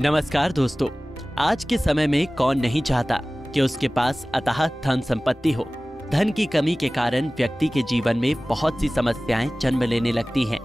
नमस्कार दोस्तों, आज के समय में कौन नहीं चाहता कि उसके पास अतः धन संपत्ति हो। धन की कमी के कारण व्यक्ति के जीवन में बहुत सी समस्याएँ जन्म लेने लगती हैं।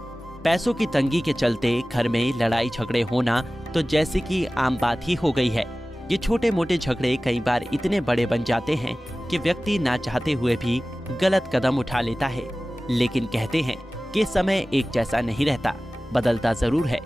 पैसों की तंगी के चलते घर में लड़ाई झगड़े होना तो जैसे कि आम बात ही हो गई है। ये छोटे मोटे झगड़े कई बार इतने बड़े बन जाते हैं कि व्यक्ति ना चाहते हुए भी गलत कदम उठा लेता है। लेकिन कहते हैं कि समय एक जैसा नहीं रहता, बदलता ज़रूर है।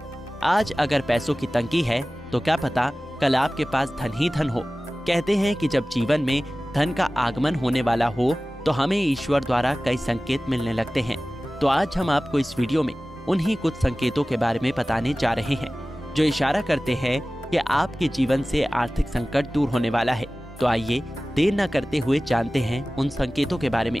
आज अगर पैसों की तंगी है तो क्या पता कल आपके पास धन ही धन हो। कहते हैं कि जब जीवन में धन का आगमन होने वाला हो तो हमें ईश्वर द्वारा कई संकेत मिलने लगते हैं। तो आज हम आपको इस वीडियो में उन्हीं कुछ संकेतों के बारे में बताने जा रहे हैं, जो इशारा करते हैं कि आपके जीवन से आर्थिक संकट दूर होने वाला है। तो आइए देर न करते हुए जानते हैं उन संकेतों के बारे में।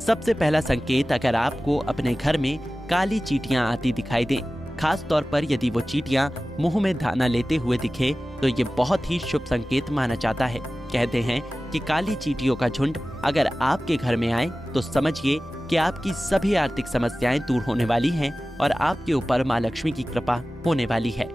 सबसे पहला संकेत अगर आपको अपने घर में काली चीटियाँ आती दिखाई दें खास तौर पर यदि वो चीटियाँ मुँह में दाना लेते हुए दिखे तो ये बहुत ही शुभ संकेत माना जाता है। कहते हैं कि काली चीटियों का झुंड अगर आपके घर में आए तो समझिए कि आपकी सभी आर्थिक समस्याएँ दूर होने वाली हैं और आपके ऊपर माँ लक्ष्मी की कृपा होने वाली है।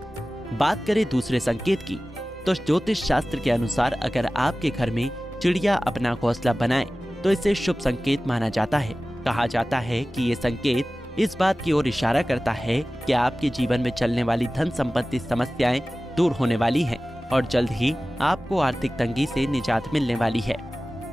बात करें दूसरे संकेत की तो ज्योतिष शास्त्र के अनुसार अगर आपके घर में चिड़िया अपना घोंसला बनाए तो इसे शुभ संकेत माना जाता है। कहा जाता है कि ये संकेत इस बात की ओर इशारा करता है कि आपके जीवन में चलने वाली धन संपत्ति समस्याएँ दूर होने वाली हैं और जल्द ही आपको आर्थिक तंगी से निजात मिलने वाली है।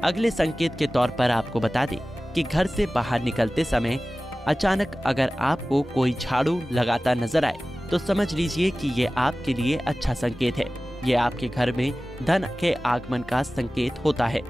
अगले संकेत के तौर पर आपको बता दें कि घर से बाहर निकलते समय अचानक अगर आपको कोई झाड़ू लगाता नज़र आए तो समझ लीजिए कि ये आपके लिए अच्छा संकेत है। ये आपके घर में धन के आगमन का संकेत होता है।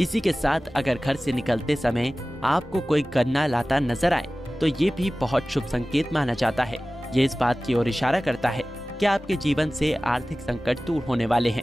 इसी के साथ अगर घर से निकलते समय आपको कोई गन्ना लाता नज़र आए तो ये भी बहुत शुभ संकेत माना जाता है। ये इस बात की ओर इशारा करता है कि आपके जीवन से आर्थिक संकट दूर होने वाले हैं।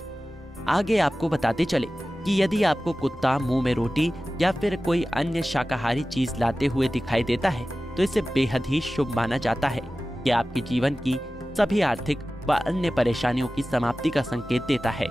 आगे आपको बताते चले कि यदि आपको कुत्ता, मुँह में रोटी या फिर कोई अन्य शाकाहारी चीज़ लाते हुए दिखाई देता है तो इसे बेहद ही शुभ माना जाता है कि आपके जीवन की सभी आर्थिक व अन्य परेशानियों की समाप्ति का संकेत देता है।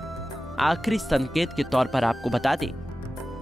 आखिरी संकेत के तौर पर आपको बता दें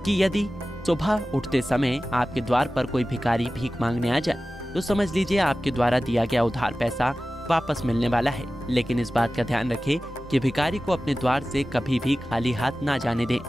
कि यदि सुबह उठते समय आपके द्वार पर कोई भिखारी भीख मांगने आ जाए तो समझ लीजिए आपके द्वारा दिया गया उधार पैसा वापस मिलने वाला है। लेकिन इस बात का ध्यान रखें कि भिखारी को अपने द्वार से कभी भी खाली हाथ ना जाने दें।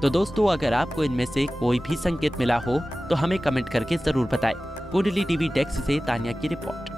तो दोस्तों, अगर आपको इनमें से कोई भी संकेत मिला हो तो हमें कमेंट करके ज़रूर बताएँ। कुंडली टीवी डेस्क से तानिया की रिपोर्ट।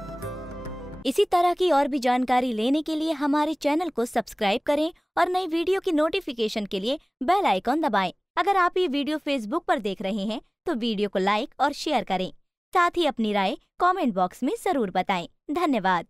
इसी तरह की और भी जानकारी लेने के लिए हमारे चैनल को सब्सक्राइब करें और नई वीडियो की नोटिफिकेशन के लिए बेल आइकॉन दबाएँ। अगर आप ये वीडियो फेसबुक पर देख रहे हैं तो वीडियो को लाइक और शेयर करें। साथ ही अपनी राय कमेंट बॉक्स में ज़रूर बताएँ। धन्यवाद।